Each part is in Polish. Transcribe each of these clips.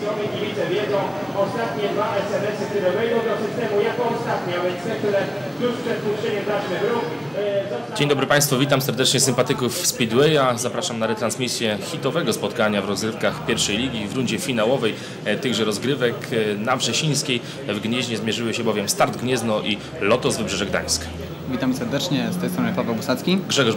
Kibice wiedzą, ostatnie dwa SMS-y, które wejdą do systemu jako ostatnie, a więc te, które tuż przed puszczeniem ruch, e. Dzień dobry Państwu, witam serdecznie sympatyków Speedwaya. Zapraszam na retransmisję hitowego spotkania w rozgrywkach pierwszej ligi w rundzie finałowej e, tychże rozgrywek e, na Wrzesińskiej. W Gnieźnie zmierzyły się bowiem Start Gniezno i Lotos Wybrzeże Gdańsk. Witam serdecznie, z tej strony Paweł Busacki. Grzegorz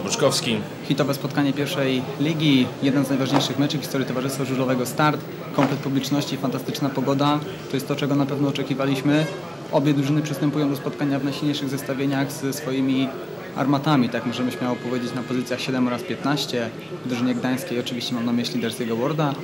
Buczkowski, Hitowe spotkanie pierwszej ligi, jeden z najważniejszych meczów w historii Towarzystwa Żużlowego Start. Komplet publiczności, fantastyczna pogoda, to jest to, czego na pewno oczekiwaliśmy. Obie drużyny przystępują do spotkania w najsilniejszych zestawieniach ze swoimi armatami, tak możemy śmiało powiedzieć, na pozycjach 7 oraz 15. W drużynie gdańskiej oczywiście mam na myśli Dersiego Warda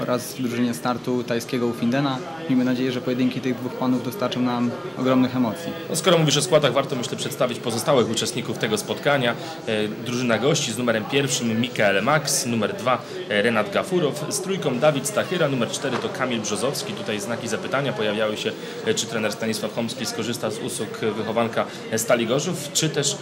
oraz w drużynie startu tajskiego Ufindena. Miejmy nadzieję, że pojedynki tych dwóch panów dostarczą nam ogromnych emocji. No skoro mówisz o składach, warto myślę przedstawić pozostałych uczestników tego spotkania. E, Drużyna gości z numerem pierwszym Mikael Max, numer dwa e, Renat Gafurow, z trójką Dawid Stachyra, numer cztery to Kamil Brzozowski. Tutaj znaki zapytania pojawiały się, e, czy trener Stanisław Chomski skorzysta z usług wychowanka Stali Gorzów, czy też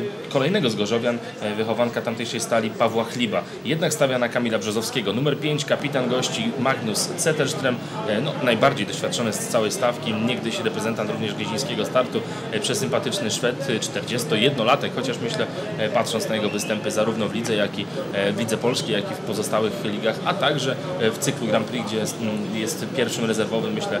kolejnego z Gorzowian, wychowanka tamtejszej Stali Pawła Chliba. Jednak stawia na Kamila Brzozowskiego. Numer pięć kapitan gości Magnus Zetterström, e, no, najbardziej doświadczony z całej stawki, niegdyś reprezentant również gnieźnieńskiego startu, e, przesympatyczny Szwed, e, 41-latek, chociaż myślę, e, patrząc na jego występy zarówno w lidze, jak i e, w lidze polskiej, jak i w pozostałych ligach, a także e, w cyklu Grand Prix, gdzie jest, mm, jest pierwszym rezerwowym, myślę, e,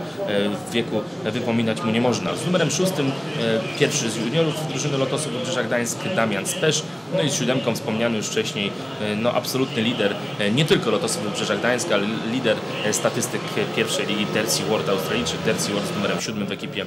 w wieku wypominać mu nie można. Z numerem szóstym e, pierwszy z juniorów drużyny Lotosu Wybrzeża Gdańsk Damian Spesz, no i z siódemką wspomniany już wcześniej, e, no absolutny lider e, nie tylko Lotosu Wybrzeża Gdańska, ale lider e, statystyk pierwszej ligi Dersi World Australijczyk, Dersi World z numerem siódmym w ekipie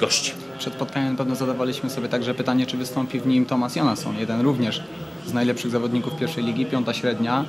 gości. Przed spotkaniem pewno zadawaliśmy sobie także pytanie, czy wystąpi w nim Tomasz Jonasson, jeden również z najlepszych zawodników pierwszej ligi, piąta średnia.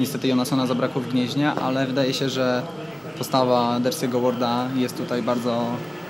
Niestety Jonassona zabrakło w Gnieźnie, ale wydaje się, że postawa Dersiego Warda jest tutaj bardzo,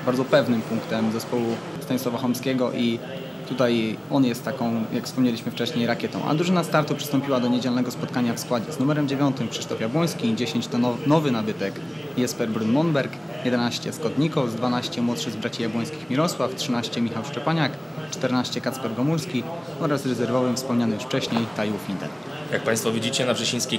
bardzo pewnym punktem zespołu Stanisława Chomskiego i tutaj on jest taką, jak wspomnieliśmy wcześniej, rakietą. A drużyna startu przystąpiła do niedzielnego spotkania w składzie z numerem 9 Krzysztof Jabłoński, 10 to now- nowy nabytek Jesper Brun-Monberg, 11 Scott Nichols, 12 młodszy z braci Jabłońskich Mirosław, 13 Michał Szczepaniak, 14 Kacper Gomulski oraz rezerwowym wspomniany już wcześniej Taju Finden. Jak Państwo widzicie na Wrzesińskiej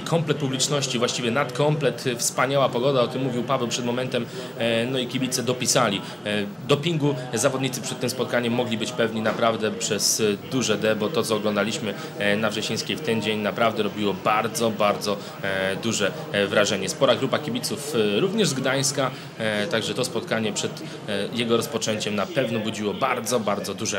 komplet publiczności, właściwie nadkomplet, wspaniała pogoda, o tym mówił Paweł przed momentem, e, no i kibice dopisali. E, Dopingu zawodnicy przed tym spotkaniem mogli być pewni naprawdę przez y, duże D, bo to co oglądaliśmy e, na Wrzesińskiej w ten dzień naprawdę robiło bardzo, bardzo e, duże e, wrażenie. Spora grupa kibiców e, również z Gdańska, e, także to spotkanie przed e, jego rozpoczęciem na pewno budziło bardzo, bardzo duże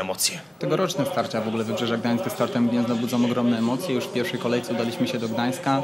emocje. Tegoroczne starcia w ogóle Wybrzeża Gdańskie startem Gniezna budzą ogromne emocje. Już w pierwszej kolejce udaliśmy się do Gdańska,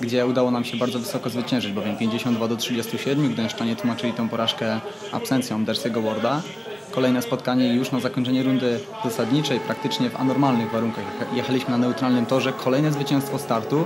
gdzie udało nam się bardzo wysoko zwyciężyć, bowiem 52 do 37 Gdańszczanie tłumaczyli tą porażkę absencją Dersiego Warda. Kolejne spotkanie już na zakończenie rundy zasadniczej, praktycznie w anormalnych warunkach. Jechaliśmy na neutralnym torze, kolejne zwycięstwo startu,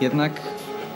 jednak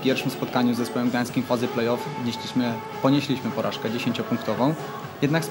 w pierwszym spotkaniu z zespołem gdańskim fazy playoff nieśliśmy, ponieśliśmy porażkę 10-punktową. Jednak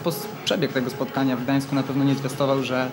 przebieg tego spotkania w Gdańsku na pewno nie zwiastował, że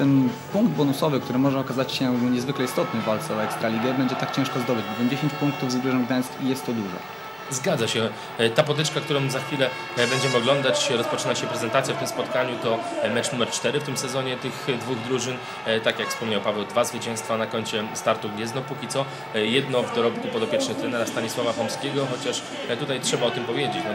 ten punkt bonusowy, który może okazać się niezwykle istotny w walce o Ekstraligę, będzie tak ciężko zdobyć, bowiem 10 punktów z Gdańsk i jest to dużo. Zgadza się. E, Ta potyczka, którą za chwilę e, będziemy oglądać, rozpoczyna się prezentacja w tym spotkaniu. To e, mecz numer 4 w tym sezonie tych dwóch drużyn. Tak jak wspomniał Paweł, dwa zwycięstwa na koncie startu Gniezno póki co. Jedno w dorobku podopiecznych trenera Stanisława Chomskiego, chociaż tutaj trzeba o tym powiedzieć. No,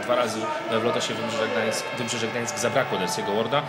dwa razy w Lotosie Wybrzeże Gdańsk, Wybrzeże Gdańsk zabrakło Dersiego Warda.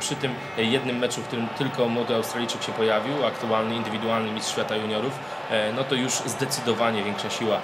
Przy tym jednym meczu, w którym tylko młody Australijczyk się pojawił, aktualny indywidualny mistrz świata juniorów, no to już zdecydowanie większa siła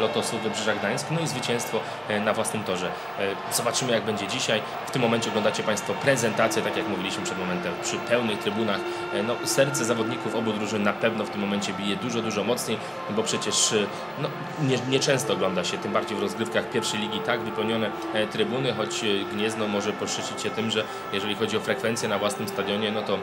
Lotosu Wybrzeża Gdańsk, no i zwycięstwo e, na własnym torze. E, Zobaczymy jak będzie dzisiaj. W tym momencie oglądacie Państwo prezentację, tak jak mówiliśmy przed momentem, przy pełnych trybunach. E, No, serce zawodników obu drużyn na pewno w tym momencie bije dużo, dużo mocniej, bo przecież no, nie, nieczęsto ogląda się, tym bardziej w rozgrywkach pierwszej ligi, tak wypełnione trybuny, choć Gniezno może poszycić się tym, że jeżeli chodzi o frekwencję na własnym stadionie, no to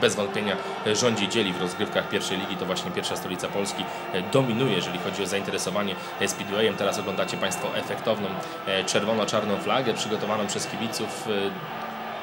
bez wątpienia rządzi i dzieli w rozgrywkach pierwszej ligi, to właśnie pierwsza stolica Polski e, dominuje, jeżeli chodzi o zainteresowanie e, Speedwayem. Teraz oglądacie Państwo efektowną e, czerwono-czarną flagę przygotowaną przez kibiców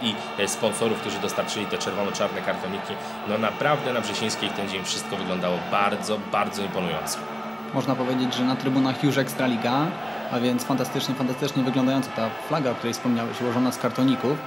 i sponsorów, którzy dostarczyli te czerwono-czarne kartoniki. No naprawdę na Wrzesińskiej w ten dzień wszystko wyglądało bardzo, bardzo imponująco. Można powiedzieć, że na trybunach już Ekstraliga, a więc fantastycznie, fantastycznie wyglądająca ta flaga, o której wspomniałeś, ułożona z kartoników.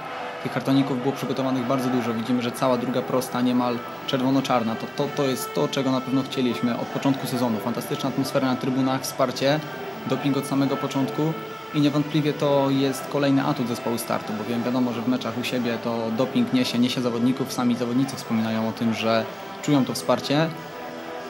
Tych kartoników było przygotowanych bardzo dużo. Widzimy, że cała druga prosta niemal czerwono-czarna. To, to, to jest to, czego na pewno chcieliśmy od początku sezonu. Fantastyczna atmosfera na trybunach, wsparcie. doping od samego początku i niewątpliwie to jest kolejny atut zespołu startu, bowiem wiadomo, że w meczach u siebie to doping niesie, niesie zawodników, sami zawodnicy wspominają o tym, że czują to wsparcie,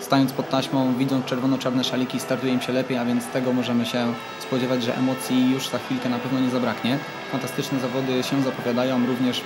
stając pod taśmą, widząc czerwono-czarne szaliki, startuje im się lepiej, a więc tego możemy się spodziewać, że emocji już za chwilkę na pewno nie zabraknie. Fantastyczne zawody się zapowiadają, również,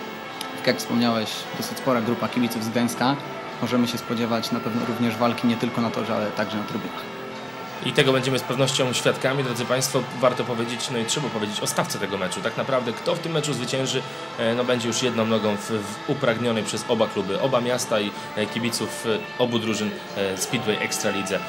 tak jak wspomniałeś, dosyć spora grupa kibiców z Gdańska. Możemy się spodziewać na pewno również walki nie tylko na torze, ale także na trybunach. I tego będziemy z pewnością świadkami, drodzy Państwo. Warto powiedzieć, no i trzeba powiedzieć o stawce tego meczu. Tak naprawdę kto w tym meczu zwycięży, e, no będzie już jedną nogą w, w upragnionej przez oba kluby, oba miasta i e, kibiców e, obu drużyn Speedway Ekstralidze.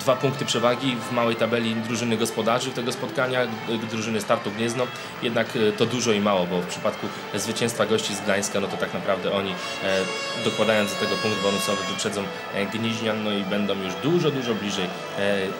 Dwa punkty przewagi w małej tabeli drużyny gospodarzy tego spotkania, drużyny Startu Gniezno. Jednak to dużo i mało, bo w przypadku zwycięstwa gości z Gdańska, no to tak naprawdę oni dokładając do tego punkt bonusowy wyprzedzą Gnieźnian, no i będą już dużo, dużo bliżej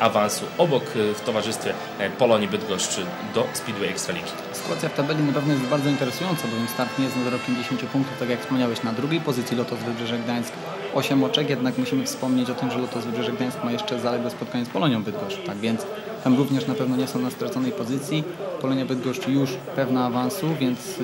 awansu awansu obok e, w towarzystwie e, Polonii Bydgoszcz do Speedway Ekstraligi. Sytuacja w tabeli na pewno jest bardzo interesująca, bowiem start nie jest na rokiem 10 punktów, tak jak wspomniałeś, na drugiej pozycji Lotos Wybrzeże Gdańsk 8 oczek, jednak musimy wspomnieć o tym, że Lotos Wybrzeże Gdańsk ma jeszcze zaległe spotkanie z Polonią Bydgoszcz, tak więc tam również na pewno nie są na straconej pozycji. Polonia Bydgoszcz już pewna awansu, więc y,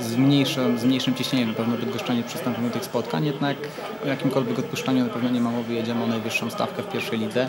z mniejszym, z mniejszym ciśnieniem na pewno Bydgoszczanie przystąpią do tych spotkań, jednak o jakimkolwiek odpuszczaniu na pewno nie ma mowy, jedziemy o najwyższą stawkę w pierwszej lidze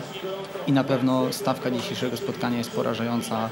i na pewno stawka dzisiejszego spotkania jest porażająca.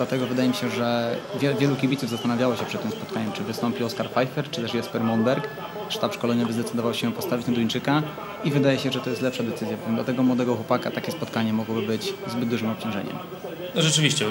Dlatego wydaje mi się, że wielu kibiców zastanawiało się przed tym spotkaniem, czy wystąpi Oskar Pfeiffer, czy też Jesper Monberg. Sztab szkoleniowy zdecydował się postawić na Duńczyka i wydaje się, że to jest lepsza decyzja. Dla tego młodego chłopaka takie spotkanie mogłoby być zbyt dużym obciążeniem. No rzeczywiście,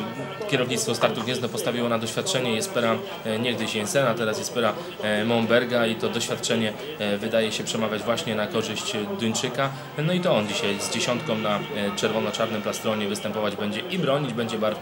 kierownictwo startu Gniezno postawiło na doświadczenie Jespera e, niegdyś Jensena, teraz Jespera e, Momberga i to doświadczenie e, wydaje się przemawiać właśnie na korzyść Duńczyka. No i to on dzisiaj z dziesiątką na czerwono-czarnym plastronie występować będzie i bronić będzie barw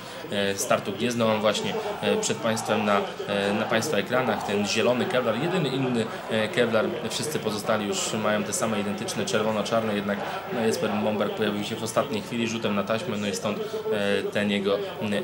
startu Gniezno. On właśnie przed Państwem na, na Państwa ekranach ten zielony Kevlar, jedyny inny Kevlar, wszyscy pozostali już mają te same identyczne czerwono-czarne, jednak no, Jesper Momberg pojawił się w ostatniej chwili rzutem na taśmę, no i stąd ten jego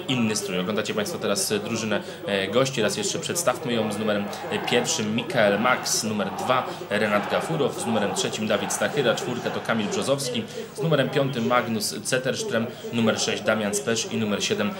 inny strój. Oglądacie Państwo teraz drużynę e, gości. Raz jeszcze przedstawmy ją z numerem pierwszym Mikael Max, numer dwa Renat Gafurow, z numerem trzecim Dawid Stachyra, czwórka to Kamil Brzozowski, z numerem piątym Magnus Zetterström, numer sześć Damian Spesz i numer siedem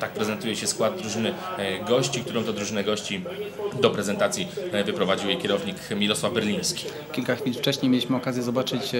Tak prezentuje się skład drużyny e, gości, którą to drużynę gości do prezentacji e, wyprowadził jej kierownik Mirosław Berliński. Kilka chwil wcześniej mieliśmy okazję zobaczyć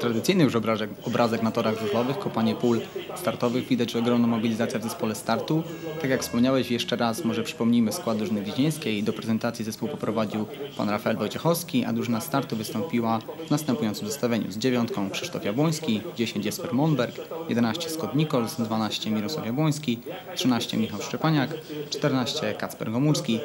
tradycyjny już obrazek, obrazek na torach żużlowych, kopanie pól startowych. Widać ogromną mobilizację w zespole startu. Tak jak wspomniałeś, jeszcze raz może przypomnijmy skład drużyny wiedźnieńskiej. Do prezentacji zespół poprowadził pan Rafael Wojciechowski, a drużyna startu wystąpiła w następującym zestawieniu. Z dziewiątką Krzysztof Jabłoński, 10 Jesper Monberg, 11 Scott Nichols, 12 Mirosław Jabłoński, 13 Michał Szczepaniak, 14 Kacper Gomurski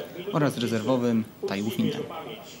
oraz rezerwowym Finden.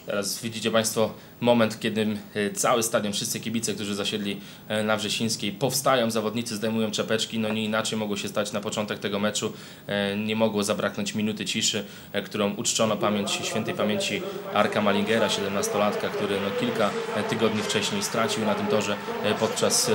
Teraz widzicie Państwo moment, kiedy e, cały stadion, wszyscy kibice, którzy zasiedli e, na Wrzesińskiej, powstają, zawodnicy zdejmują czapeczki, no nie inaczej mogło się stać na początek tego meczu. E, nie mogło zabraknąć minuty ciszy, którą uczczono pamięć świętej pamięci Arka Malingera, 17-latka, który no, kilka tygodni wcześniej stracił na tym torze podczas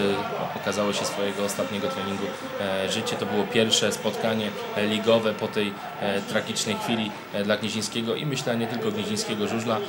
okazało się swojego ostatniego treningu życie. To było pierwsze spotkanie ligowe po tej tragicznej chwili dla Gnieźńskiego i myślę nie tylko Gnieźńskiego żużla,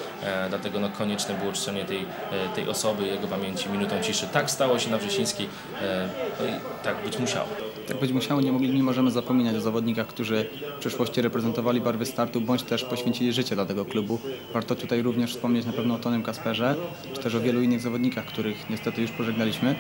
dlatego no, konieczne było było uczczenie tej, e, tej osoby, jego pamięci minutą ciszy. Tak stało się na Wrzesińskiej e, no i tak być musiało. Tak być musiało, nie, mogli, nie możemy zapominać o zawodnikach, którzy w przeszłości reprezentowali barwy startu, bądź też poświęcili życie dla tego klubu. Warto tutaj również wspomnieć na pewno o Tonym Kasperze, czy też o wielu innych zawodnikach, których niestety już pożegnaliśmy.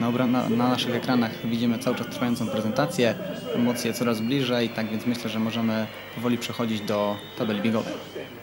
Na, na, na, naszych ekranach widzimy cały czas trwającą prezentację, emocje coraz bliżej, tak więc myślę, że możemy powoli przechodzić do tabeli biegowej.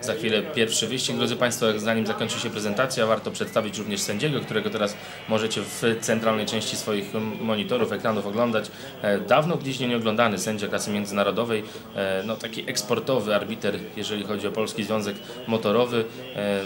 Za chwilę pierwszy wyścig. Drodzy Państwo, zanim zakończy się prezentacja, warto przedstawić również sędziego, którego teraz możecie w centralnej części swoich monitorów, ekranów oglądać. E, dawno gdzieś nie oglądany sędzia klasy międzynarodowej, e, no taki eksportowy arbiter, jeżeli chodzi o Polski Związek Motorowy, e,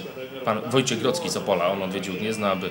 pan Wojciech Grodzki z Opola. On odwiedził Gniezno, aby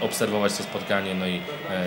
obserwować to spotkanie, no i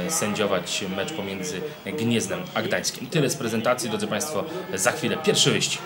sędziować mecz pomiędzy Gnieznem a Gdańskiem. Tyle z prezentacji, drodzy Państwo, za chwilę pierwszy wyścig.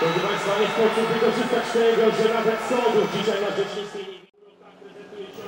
Proszę Państwa, nie sposób wykorzystać tego, że nawet sądów dzisiaj na Rzecznictwie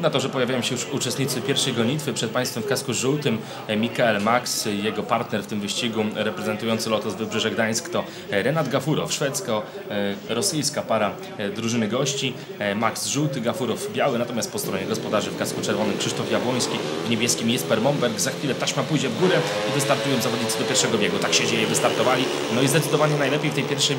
na to, że pojawiają się już uczestnicy pierwszej gonitwy. Przed Państwem w kasku żółtym e, Mikael Max, jego partner w tym wyścigu reprezentujący Lotos Wybrzeże Gdańsk to e, Renat Gafurow, szwedzko-rosyjska para e, drużyny gości. Max żółty, Gafurow biały, natomiast po stronie gospodarzy w kasku czerwonym Krzysztof Jabłoński w niebieskim Jesper Momberg. Za chwilę taśma pójdzie w górę i wystartują zawodnicy do pierwszego biegu. Tak się dzieje, wystartowali. No i zdecydowanie najlepiej w tej pierwszym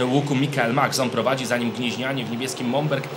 łuku Mikael Max. On prowadzi, za nim Gnieźnianie w niebieskim Momberg.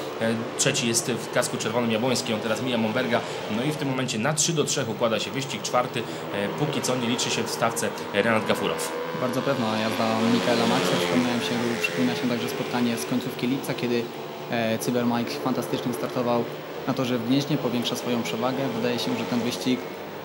Trzeci jest w kasku czerwonym Jabłoński, on teraz mija Momberga. No i w tym momencie na 3 do 3 układa się wyścig czwarty. E, Póki co nie liczy się w stawce Renat Gafurow. Bardzo pewna jazda Mikaela Maxa. Przypomniałem się, przypomina się także spotkanie z końcówki lipca, kiedy e, Cyber Mike fantastycznie startował na torze w Gnieźnie, powiększa swoją przewagę. Wydaje się, że ten wyścig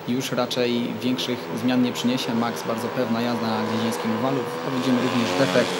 już raczej większych zmian nie przyniesie. Max bardzo pewna jazda na gnieźnieńskim owalu. Powiedziemy również defekt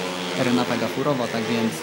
Renata Gafurowa, tak więc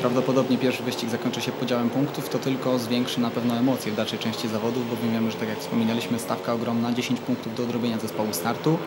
prawdopodobnie pierwszy wyścig zakończy się podziałem punktów. To tylko zwiększy na pewno emocje w dalszej części zawodów, bowiem wiemy, że tak jak wspominaliśmy, stawka ogromna, 10 punktów do odrobienia zespołu startu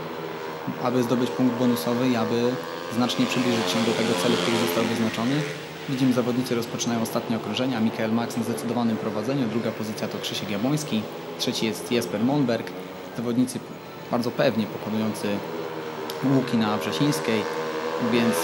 aby zdobyć punkt bonusowy i aby znacznie przybliżyć się do tego celu, który został wyznaczony. Widzimy, zawodnicy rozpoczynają ostatnie okrążenia. Mikael Max na zdecydowanym prowadzeniu, druga pozycja to Krzysiek Jabłoński, trzeci jest Jesper Monberg. Zawodnicy bardzo pewnie pokonujący łuki na Wrzesińskiej, więc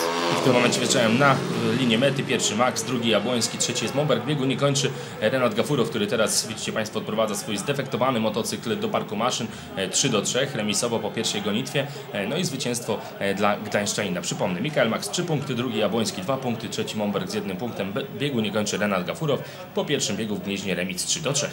W tym momencie wjeżdżają na linię mety. Pierwszy Max, drugi Jabłoński, trzeci jest Momberg. Biegu nie kończy Renat Gafurow, który teraz, widzicie Państwo, odprowadza swój zdefektowany motocykl do parku maszyn. E, 3 do 3, remisowo po pierwszej gonitwie. E, No i zwycięstwo e, dla Gdańszczanina. Przypomnę, Mikael Max 3 punkty, drugi Jabłoński 2 punkty, trzeci Momberg z jednym punktem. Biegu nie kończy Renat Gafurow. Po pierwszym biegu w Gnieźnie remis 3 do 3.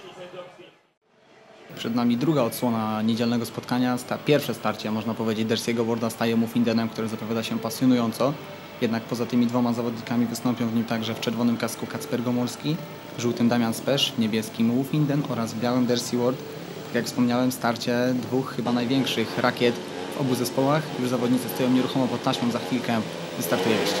Przed nami druga odsłona niedzielnego spotkania, sta pierwsze starcie, można powiedzieć, Dersiego Warda z Tajem Findenem, które zapowiada się pasjonująco. Jednak poza tymi dwoma zawodnikami wystąpią w nim także w czerwonym kasku Kacper Gomorski, żółtym Damian Spesz, niebieskim Wufinden oraz w białym Dersi Ward. Tak jak wspomniałem, starcie dwóch chyba największych rakiet w obu zespołach. Już zawodnicy stoją nieruchomo pod taśmą, za chwilkę wystartuje wyścig.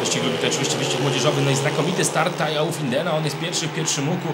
Wyścig lubi to oczywiście wyścig młodzieżowy, no i znakomity start Taja Ufindena, on jest pierwszy w pierwszym łuku,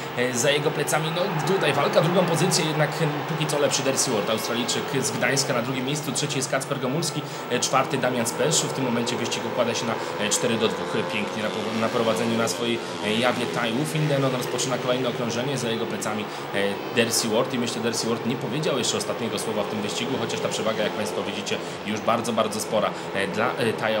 za jego plecami, no tutaj walka, drugą pozycję, jednak e, póki co lepszy Dersi Ward, Australijczyk z Gdańska na drugim miejscu, trzeci jest Kacper Gomulski, e, czwarty Damian Spesz, w tym momencie wyścig układa się na e, 4 do 2, pięknie na, na prowadzeniu na swojej e, jawie Taj Ufinden, on rozpoczyna kolejne okrążenie, za jego plecami e, Dersi Ward i myślę, Dersi Ward nie powiedział jeszcze ostatniego słowa w tym wyścigu, chociaż ta przewaga, jak Państwo widzicie, już bardzo, bardzo spora e, dla e, Taja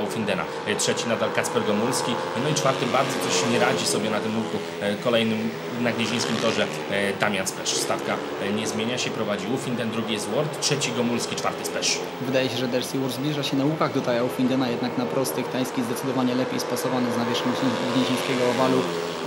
Ufindena. E, Trzeci nadal Kacper Gomulski, no i czwarty bardzo coś nie radzi sobie na tym łuku e, kolejnym na gnieźnieńskim torze e, Damian Spesz. Stawka e, nie zmienia się, prowadzi Ufinden, drugi jest Ward, trzeci Gomulski, czwarty Spesz. Wydaje się, że Dersi Ward zbliża się na łukach do Taja Findena, jednak na prostych tański zdecydowanie lepiej spasowany z nawierzchni gnieźnieńskiego owalu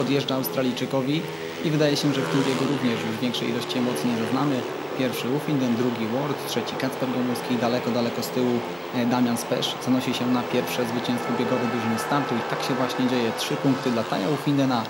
odjeżdża Australijczykowi i wydaje się, że w tym biegu również już większej ilości emocji nie zaznamy. Pierwszy Ufinden, drugi Ward, trzeci Kacper Gomulski daleko, daleko z tyłu e, Damian Spesz zanosi się na pierwsze zwycięstwo biegowe drużyny startu i tak się właśnie dzieje. Trzy punkty dla Taja Ufindena,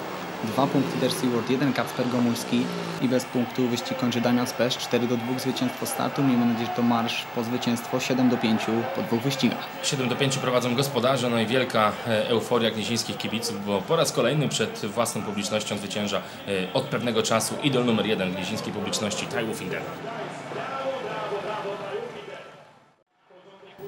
dwa punkty Dersi Ward, jeden Kacper Gomulski i bez punktu wyścig kończy Damian Spesz, 4 do 2 zwycięstwo startu. Miejmy nadzieję, że to marsz po zwycięstwo 7 do 5 po dwóch wyścigach. 7 do 5 prowadzą gospodarze, no i wielka e, euforia gnieźnieńskich kibiców, bo po raz kolejny przed własną publicznością zwycięża e, od pewnego czasu idol numer jeden gnieźnieńskiej publiczności, Taj Ufinden.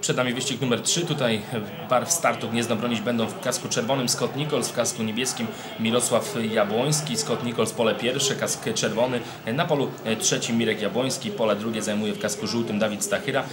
Przed nami wyścig numer 3. Tutaj barw startu Gniezno bronić będą w kasku czerwonym Scott Nichols, w kasku niebieskim Mirosław Jabłoński, Scott Nichols pole pierwsze, kask czerwony, na polu trzecim Mirek Jabłoński, pole drugie zajmuje w kasku żółtym Dawid Stachyra,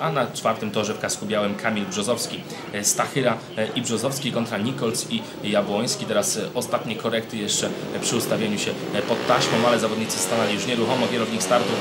a na czwartym torze w kasku białym Kamil Brzozowski. Stachyra i Brzozowski kontra Nichols i Jabłoński. Teraz ostatnie korekty jeszcze przy ustawieniu się pod taśmą, ale zawodnicy stanęli już nieruchomo, kierownik startu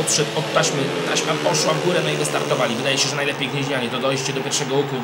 odszedł od taśmy, taśma poszła w górę, no i wystartowali. Wydaje się, że najlepiej Gnieźnianie. To dojście do pierwszego łuku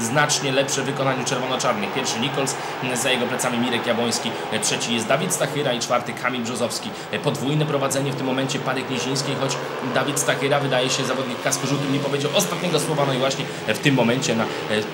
znacznie lepsze wykonaniu czerwono-czarnych. Pierwszy Nichols, za jego plecami Mirek Jabłoński, trzeci jest Dawid Stachyra i czwarty Kamil Brzozowski. Podwójne prowadzenie w tym momencie pary gnieźnieńskiej, choć Dawid Stachyra wydaje się zawodnik kasku nie powiedział ostatniego słowa, no i właśnie w tym momencie na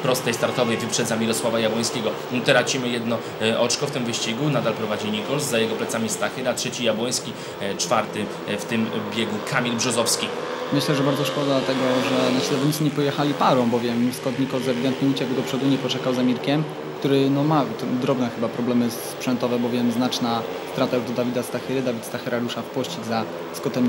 prostej startowej wyprzedza Mirosława Jabłońskiego. Tracimy jedno oczko w tym wyścigu, nadal prowadzi Nichols, za jego plecami Stachyra, trzeci Jabłoński, czwarty w tym biegu Kamil Brzozowski. Myślę, że bardzo szkoda tego, że nasi zawodnicy nie pojechali parą, bowiem Scott Nichols ewidentnie uciekł do przodu, nie poczekał za Mirkiem, który no, ma drobne chyba problemy sprzętowe, bowiem znaczna strata już do Dawida Stachyry. Dawid Stachyra rusza w pościg za Scottem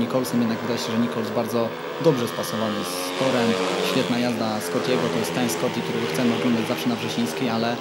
Nicholsem, jednak wydaje się, że Nichols bardzo dobrze spasowany z torem. Świetna jazda Scottiego, to jest ten Scotty, którego chcemy oglądać zawsze na Wrzesińskiej, ale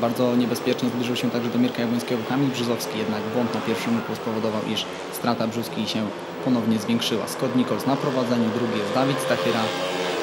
bardzo niebezpiecznie zbliżył się także do Mirka Jabłońskiego Kamil Brzozowski, jednak błąd na pierwszym łuku spowodował, iż strata brzuski się ponownie zwiększyła. Scott Nichols na prowadzeniu, drugi jest Dawid Stachyra,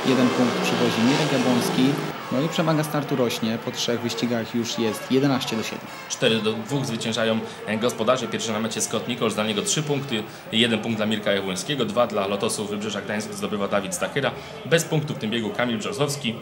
Jeden punkt przywozi Mirek Jabłoński. No i przewaga startu rośnie. Po trzech wyścigach już jest 11 do 7. 4 do 2 zwyciężają gospodarze. Pierwszy na mecie Scott Nichols, dla niego 3 punkty. Jeden punkt dla Mirka Jabłońskiego, dwa dla Lotosu Wybrzeża Gdańsk zdobywa Dawid Stachyra. Bez punktu w tym biegu Kamil Brzozowski.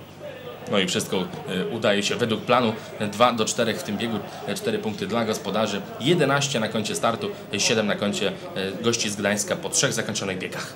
No i wszystko e, udaje się według planu. 2 do 4 w tym biegu, 4 punkty dla gospodarzy, 11 na koncie startu, 7 na koncie e, gości z Gdańska po trzech zakończonych biegach.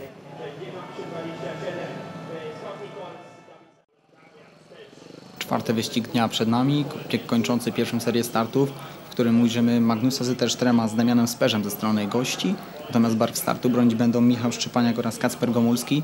Czwarty wyścig dnia przed nami, bieg kończący pierwszą serię startów, w którym ujrzymy Magnusa Zetterstrema z Damianem Sperzem ze strony gości. Natomiast barw startu bronić będą Michał Szczypaniak oraz Kacper Gomulski.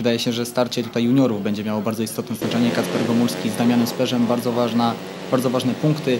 Wydaje się, że starcie tutaj juniorów będzie miało bardzo istotne znaczenie. Kacper Gomulski z Damianem Sperzem, bardzo, ważna, bardzo ważne punkty.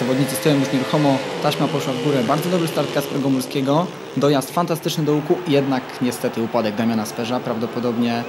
Zawodnicy stoją już nieruchomo, taśma poszła w górę. Bardzo dobry start Kacper Gomulskiego. Dojazd fantastyczny do łuku, jednak niestety upadek Damiana Sperza. Prawdopodobnie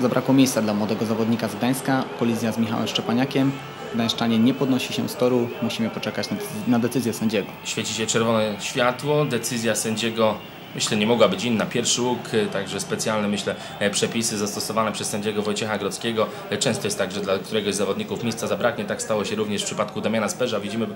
zabrakło miejsca dla młodego zawodnika z Gdańska. Kolizja z Michałem Szczepaniakiem. Gdańszczanie nie podnosi się z toru. Musimy poczekać na decyzję sędziego. Świeci się czerwone światło, decyzja sędziego Myślę, nie mogła być inna. Pierwszy łuk, e, także specjalne, myślę, e, przepisy zastosowane przez sędziego Wojciecha Grodzkiego. E, często jest tak, że dla któregoś z zawodników miejsca zabraknie. Tak stało się również w przypadku Damiana Sperza. Widzimy,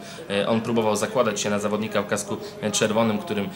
on próbował zakładać się na zawodnika w kasku czerwonym, którym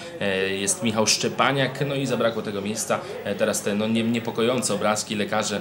jest Michał Szczepaniak, no i zabrakło tego miejsca. Teraz te no, niepokojące obrazki lekarze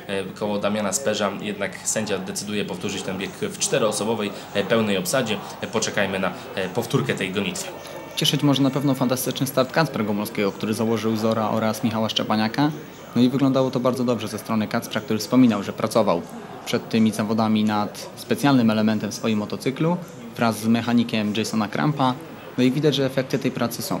koło Damiana Sperza, jednak sędzia decyduje powtórzyć ten bieg w czteroosobowej pełnej obsadzie. Poczekajmy na powtórkę tej gonitwy. Cieszyć może na pewno fantastyczny start Kacpra Gomolskiego, który założył Zora oraz Michała Szczepaniaka. No i wyglądało to bardzo dobrze ze strony Kacpra, który wspominał, że pracował przed tymi zawodami nad specjalnym elementem w swoim motocyklu wraz z mechanikiem Jasona Krampa. No i widać, że efekty tej pracy są.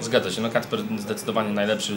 Zgadza się, no Kacper zdecydowanie najlepszy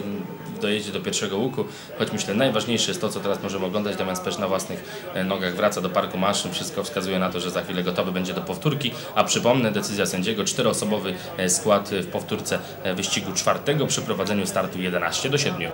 w dojeździe do pierwszego łuku, choć myślę najważniejsze jest to, co teraz możemy oglądać. Damian Spesz na własnych e, nogach wraca do parku maszyn, wszystko wskazuje na to, że za chwilę gotowy będzie do powtórki, a przypomnę, decyzja sędziego, czteroosobowy e, skład w powtórce e, wyścigu czwartego przy prowadzeniu startu 11 do 7.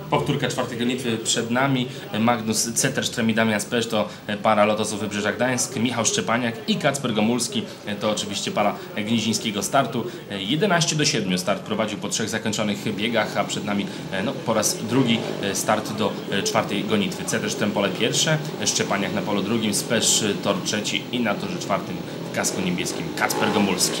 Powtórka czwartej gonitwy przed nami. Magnus Ceterström i Damian Spesz to para Lotosu Wybrzeża Gdańsk. Michał Szczepaniak i Kacper Gomulski to oczywiście para gnizińskiego startu. 11 do 7 start prowadził po trzech zakończonych biegach, a przed nami no, po raz drugi start do czwartej gonitwy. Ceterström pole pierwsze, Szczepaniak na polu drugim, Spesz tor trzeci i na torze czwartym kasku niebieskim Kacper Gomulski.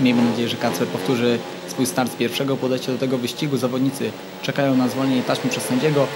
Miejmy nadzieję, że Kacper powtórzy swój start z pierwszego podejścia do tego wyścigu. Zawodnicy czekają na zwolnienie taśmy przez sędziego.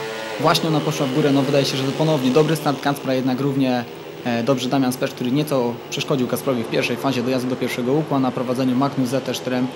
Właśnie ona poszła w górę, no wydaje się, że to ponownie dobry start Kacpra, jednak równie e, dobrze Damian Specz, który nieco przeszkodził Kacprowi w pierwszej fazie dojazdu do pierwszego łuku, a na prowadzeniu Magnus Zetterström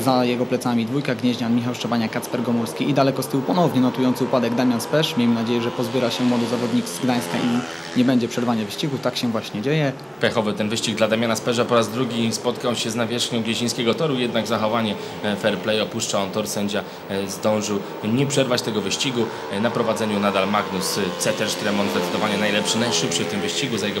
za jego plecami dwójka Gnieźnian, Michał Szczebania, Kacper Gomulski i daleko z tyłu ponownie notujący upadek Damian Spesz. Miejmy nadzieję, że pozbiera się młody zawodnik z Gdańska i nie będzie przerwania wyścigu. Tak się właśnie dzieje. Pechowy ten wyścig dla Damiana Sperza po raz drugi spotkał się z nawierzchnią Gnieźnieńskiego Toru, jednak zachowanie e, fair play opuszcza on tor. Sędzia e, zdążył nie przerwać tego wyścigu. E, na prowadzeniu nadal Magnus Ceterström, on zdecydowanie najlepszy, najszybszy w tym wyścigu. Za jego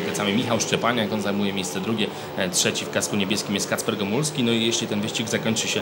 plecami Michał Szczepaniak, on zajmuje miejsce drugie. Trzeci w kasku niebieskim jest Kacper Gomulski. No i jeśli ten wyścig się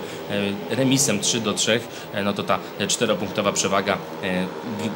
e, remisem 3 do 3, e, no to ta czteropunktowa przewaga e,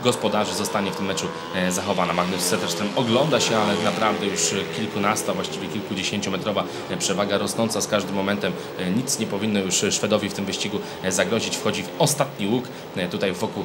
gospodarzy zostanie w tym meczu zachowana. Magnus Setterström ogląda się, ale naprawdę już kilkunasto, właściwie kilkudziesięciometrowa przewaga rosnąca z każdym momentem. Nic nie powinno już Szwedowi w tym wyścigu zagrozić. Wchodzi w ostatni łuk. Tutaj wokół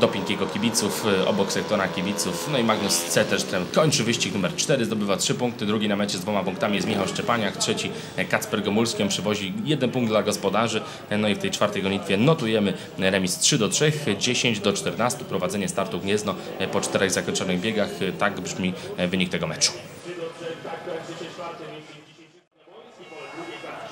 doping jego kibiców, y, obok sektora kibiców. No i Magnus C też ten kończy wyścig numer 4, zdobywa 3 punkty, drugi na mecie z dwoma punktami jest Michał Szczepaniak, trzeci e, Kacper Gomulski, on przywozi jeden punkt dla gospodarzy. E, no i w tej czwartej gonitwie notujemy remis 3 do 3, 10 do 14, prowadzenie startu Gniezno e, po czterech zakończonych biegach. Tak brzmi wynik tego meczu.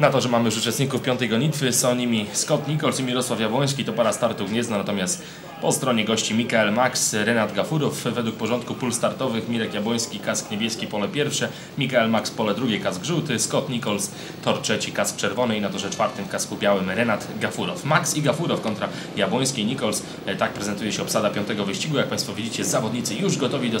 Na to, że mamy już uczestników piątej gonitwy, są nimi Scott Nichols i Mirosław Jabłoński, to para startu Gniezna, natomiast po stronie gości Mikael Max, Renat Gafurow, według porządku pól startowych Mirek Jabłoński, kask niebieski, pole pierwsze, Mikael Max, pole drugie, kask żółty, Scott Nichols, tor trzeci, kask czerwony i na torze czwartym, kasku białym Renat Gafurow. Max i Gafurow kontra Jabłoński i Nichols, e, tak prezentuje się obsada piątego wyścigu, jak Państwo widzicie, zawodnicy już gotowi do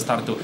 startu.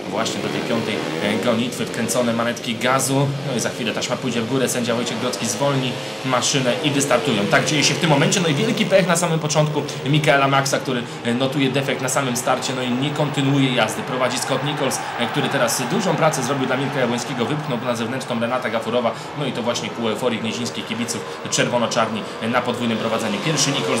Właśnie do tej piątej e, gonitwy, wkręcone manetki gazu, no i za chwilę taśma pójdzie w górę, sędzia Wojciech Grodzki zwolni maszynę i wystartują. Tak dzieje się w tym momencie, no i wielki pech na samym początku Mikaela Maxa, który e, notuje defekt na samym starcie, no i nie kontynuuje jazdy. Prowadzi Scott Nichols, e, który teraz dużą pracę zrobił dla Mirka Jabłońskiego, wypchnął na zewnętrzną Renata Gafurowa, no i to właśnie ku euforii gnieźnieńskich kibiców czerwono-czarni na podwójnym prowadzeniu. Pierwszy Nichols,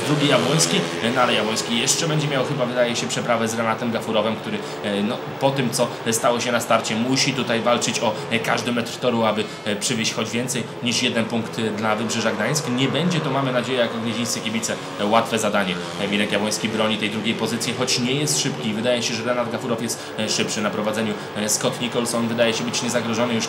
drugi Jabłoński, no ale Jabłoński jeszcze będzie miał chyba, wydaje się, przeprawę z Renatem Gafurowem, który no, po tym, co stało się na starcie, musi tutaj walczyć o każdy metr toru, aby przywieźć choć więcej niż jeden punkt dla Wybrzeża Gdańsk. Nie będzie to, mamy nadzieję, jako gnieźnieńscy kibice, łatwe zadanie. Mirek Jabłoński broni tej drugiej pozycji, choć nie jest szybki. Wydaje się, że Renat Gafurow jest szybszy na prowadzeniu. Scott Nicholson wydaje się być niezagrożony, już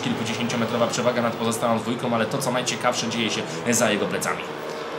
kilkudziesięciometrowa przewaga nad pozostałą dwójką, ale to, co najciekawsze, dzieje się za jego plecami.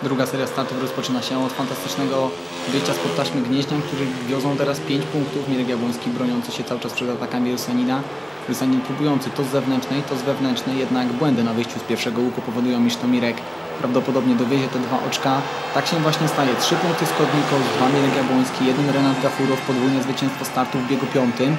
Druga seria startów rozpoczyna się od fantastycznego wyjścia spod taśmy Gnieźnian, którzy wiozą teraz 5 punktów. Mirek Jabłoński broniący się cały czas przed atakami Rysanina. Rysanin próbujący to z zewnętrznej, to z wewnętrznej, jednak błędy na wyjściu z pierwszego łuku powodują, iż to Mirek prawdopodobnie dowiezie te dwa oczka. Tak się właśnie staje. Trzy punkty Nichols, dwa Mirek Jabłoński, jeden Renat Gafurow, podwójne zwycięstwo startu w biegu piątym.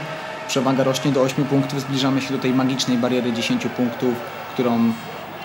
Przewaga rośnie do 8 punktów, zbliżamy się do tej magicznej bariery 10 punktów, którą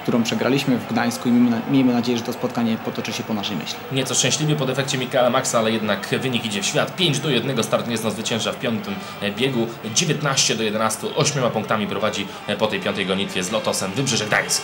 którą przegraliśmy w Gdańsku i miejmy nadzieję, że to spotkanie potoczy się po naszej myśli. Nieco szczęśliwie po defekcie Mikaela Maxa, ale jednak wynik idzie w świat. 5 do 1 start Gniezno zwycięża w piątym biegu. 19 do 11, 8 punktami prowadzi po tej piątej gonitwie z Lotosem Wybrzeże Gdańsk.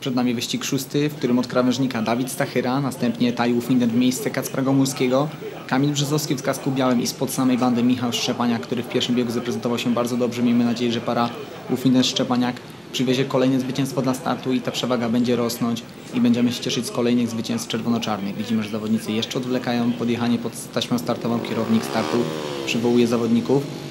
Przed nami wyścig szósty, w którym od krawężnika Dawid Stachyra, następnie Taju Finden w miejsce Kacpra Gomulskiego, Kamil Brzezowski w kasku białym i spod samej bandy Michał Szczepaniak, który w pierwszym biegu zaprezentował się bardzo dobrze. Miejmy nadzieję, że para Ufinden Szczepaniak przywiezie kolejne zwycięstwo dla startu i ta przewaga będzie rosnąć i będziemy się cieszyć z kolejnych zwycięstw czerwono-czarnych. Widzimy, że zawodnicy jeszcze odwlekają podjechanie pod taśmą startową. Kierownik startu przywołuje zawodników.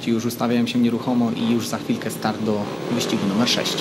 Ci już ustawiają się nieruchomo i już za chwilkę start do wyścigu numer 6.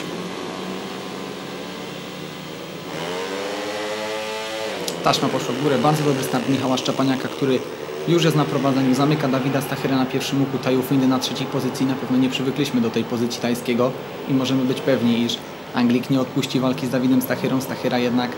Taśma poszła w górę. Bardzo dobry start Michała Szczepaniaka, który już jest na prowadzeniu. Zamyka Dawida Stachyra na pierwszym łuku, Taju Findy na trzeciej pozycji. Na pewno nie przywykliśmy do tej pozycji tajskiego i możemy być pewni, iż Anglik nie odpuści walki z Dawidem Stachyrą. Stachyra jednak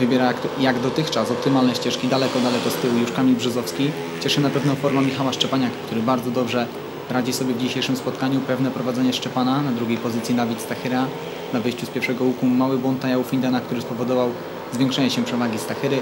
wybiera jak, jak dotychczas optymalne ścieżki daleko, daleko z tyłu. Już Kamil Brzezowski. Cieszy na pewno forma Michała Szczepaniaka, który bardzo dobrze radzi sobie w dzisiejszym spotkaniu. Pewne prowadzenie Szczepana, na drugiej pozycji Dawid Stachyra. Na wyjściu z pierwszego łuku mały błąd Taju Findena, który spowodował zwiększenie się przewagi Stachyry.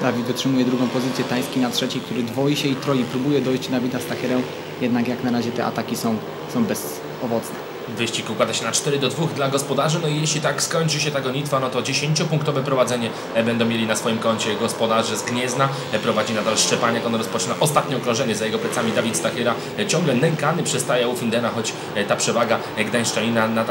Dawid wytrzymuje drugą pozycję, Tajski na trzeciej, który dwoi się i troi, próbuje dojść Dawida Stachyrę, jednak jak na razie te ataki są, są bezowocne. Wyścig układa się na 4 do 2 dla gospodarzy, no i jeśli tak skończy się ta gonitwa, no to 10-punktowe prowadzenie będą mieli na swoim koncie gospodarze z Gniezna. Prowadzi nadal Szczepaniak, on rozpoczyna ostatnie okrążenie za jego plecami Dawid Stachyra, ciągle nękany przestaje u Findena, choć ta przewaga Gdańszczanina nad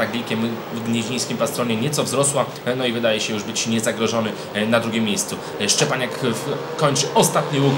Aglikiem w gnieźnińskim pastronie nieco wzrosła, no i wydaje się już być niezagrożony na drugim miejscu. Szczepaniak kończy ostatni łuk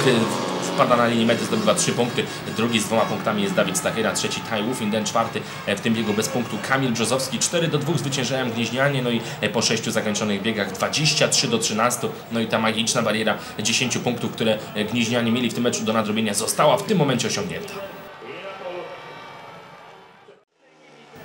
wpada na linii mety, zdobywa 3 punkty. Drugi z dwoma punktami jest Dawid Stachyra, trzeci Tai Wufinden, czwarty w tym biegu bez punktu Kamil Brzozowski. 4 do 2 zwyciężają Gnieźnianie, no i po sześciu zakończonych biegach 23 do 13. No i ta magiczna bariera 10 punktów, które Gnieźnianie mieli w tym meczu do nadrobienia została w tym momencie osiągnięta.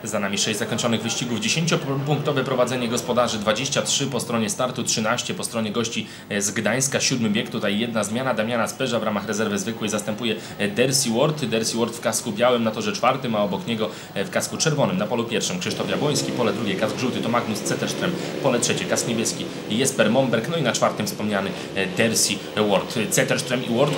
Za nami 6 zakończonych wyścigów, 10-punktowe prowadzenie gospodarzy, 23 po stronie startu, 13 po stronie gości z Gdańska, siódmy bieg, tutaj jedna zmiana, Damiana Sperza w ramach rezerwy zwykłej zastępuje Dersi Ward, Dersi Ward w kasku białym na torze czwartym, a obok niego w kasku czerwonym. Na polu pierwszym Krzysztof Jabłoński, pole drugie kask żółty to Magnus Zetterström, pole trzecie kask niebieski Jesper Momberg, no i na czwartym wspomniany Dersi Ward. Zetterström i Ward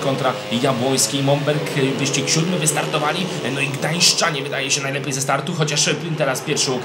kontra Jabłoński i Momberg, wyścig siódmy. Wystartowali, no i Gdańszczanie wydaje się najlepiej ze startu, chociaż teraz pierwszy łuk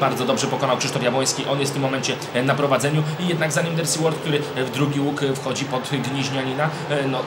bardzo dobrze pokonał Krzysztof Jabłoński. On jest w tym momencie na prowadzeniu i jednak zanim Dersi Ward, który w drugi łuk wchodzi pod Gniźnianina, no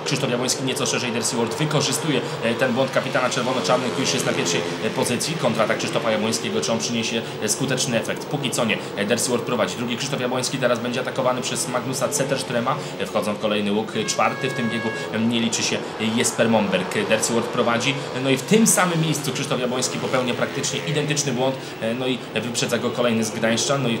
Krzysztof Jabłoński nieco szerzej Dersi Ward wykorzystuje ten błąd kapitana czerwono-czarnych, który już jest na pierwszej pozycji. Kontratak Krzysztofa Jabłońskiego, czy on przyniesie skuteczny efekt? Póki co nie. Dersi Ward prowadzi. Drugi Krzysztof Jabłoński teraz będzie atakowany przez Magnusa Zetterströma. Wchodzą w kolejny łuk czwarty. W tym biegu nie liczy się Jesper Momberg. Dersi Ward prowadzi. No i w tym samym miejscu Krzysztof Jabłoński popełnia praktycznie identyczny błąd. No i wyprzedza go kolejny z Gdańszczan. No i w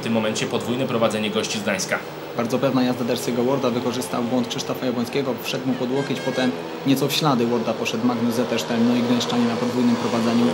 tym momencie podwójne prowadzenie gości z Gdańska. Bardzo pewna jazda Dersiego Warda wykorzystał błąd Krzysztofa Jabłońskiego, wszedł mu pod łokieć, potem nieco w ślady Warda poszedł Magnus Zetterstein, no i Gdańszczanie na podwójnym prowadzeniu.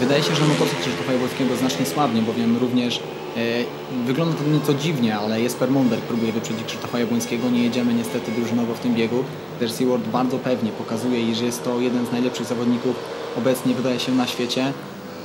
Wydaje się, że motocykl Krzysztofa Jabłońskiego znacznie słabnie, bowiem również E, Wygląda to nieco dziwnie, ale Jesper Monberg próbuje wyprzedzić Krzysztofa Jabłońskiego. Nie jedziemy niestety drużynowo w tym biegu. Też Seward bardzo pewnie pokazuje, iż jest to jeden z najlepszych zawodników obecnie wydaje się na świecie.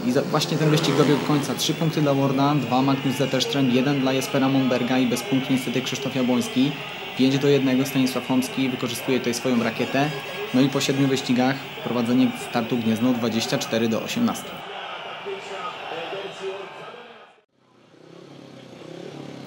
I właśnie ten wyścig dobiegł końca. Trzy punkty dla Warda, dwa Magnus Zetterström, jeden dla Jespera Monberga i bez punktu niestety Krzysztof Jabłoński. 5 do 1 Stanisław Chomski wykorzystuje tutaj swoją rakietę. No i po siedmiu wyścigach prowadzenie startu Gniezno 24 do 18.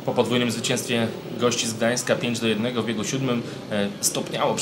Po podwójnym zwycięstwie gości z Gdańska 5 do 1 w biegu siódmym e, stopniało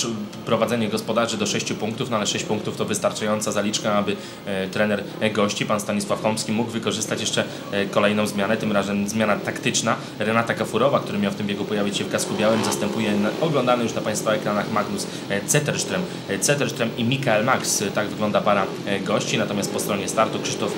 prowadzenie gospodarzy do 6 punktów, no ale 6 punktów to wystarczająca zaliczka, aby e, trener gości, pan Stanisław Chomski, mógł wykorzystać jeszcze e, kolejną zmianę, tym razem zmiana taktyczna. Renata Kafurowa, który miał w tym biegu pojawić się w kasku białym, zastępuje oglądany już na Państwa ekranach Magnus Zetterström. E, Zetterström i Mikael Max, tak wygląda para gości, natomiast po stronie startu Krzysztof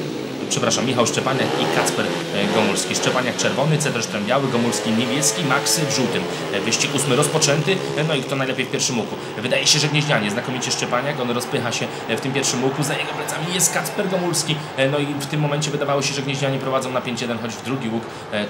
przepraszam, Michał Szczepaniak i Kacper e, Gomulski. Szczepaniak czerwony, Cedrsztrem biały, Gomulski niebieski, Max w żółtym. E, Wyścig ósmy rozpoczęty, e, no i kto najlepiej w pierwszym łuku. Wydaje się, że Gnieźnianie, znakomicie Szczepaniak, on rozpycha się w tym pierwszym łuku, za jego plecami jest Kacper Gomulski, no i w tym momencie wydawało się, że Gnieźnianie prowadzą na 5-1, choć w drugi łuk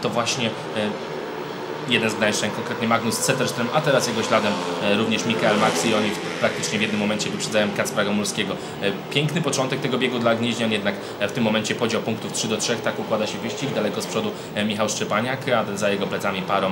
to właśnie jeden z Gdańszczan, konkretnie Magnus Zetterström, a teraz jego śladem e, również Mikael Max i oni praktycznie w jednym momencie wyprzedzają Kacpra Gomulskiego. E, Piękny początek tego biegu dla Gnieźnian, jednak e, w tym momencie podział punktów 3 do 3, tak układa się wyścig, daleko z przodu Michał Szczepaniak, a za jego plecami parą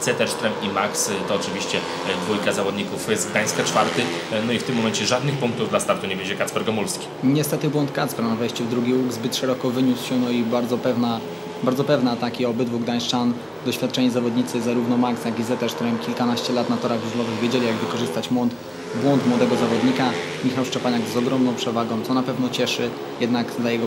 Zetterström i Max, to oczywiście dwójka zawodników z Gdańska czwarty, no i w tym momencie żadnych punktów dla startu nie będzie Kacper Gomulski. Niestety błąd Kacpra na wejściu w drugi łuk zbyt szeroko wyniósł się, no i bardzo pewna, bardzo pewne ataki obydwu Gdańszczan. Doświadczeni zawodnicy, zarówno Max, jak i Zeter, którym kilkanaście lat na torach żużlowych wiedzieli, jak wykorzystać błąd, błąd młodego zawodnika. Michał Szczepaniak z ogromną przewagą, co na pewno cieszy, jednak za jego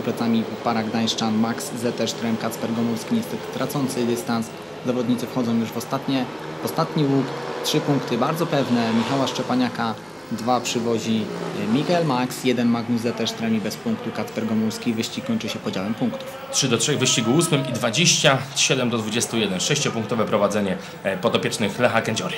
plecami para Gdańszczan, Max, Zeter, którym Kacper Gomulski niestety tracący dystans. Zawodnicy wchodzą już w ostatnie, w ostatni łuk, trzy punkty bardzo pewne Michała Szczepaniaka, Dwa przywozi e, Miguel Max, jeden Magnus Zetterström i bez punktu Kacper Gomulski. Wyścig kończy się podziałem punktów. 3 do 3 w wyścigu ósmym i 27 do 21. Sześciopunktowe prowadzenie e, podopiecznych Lecha Kędziory.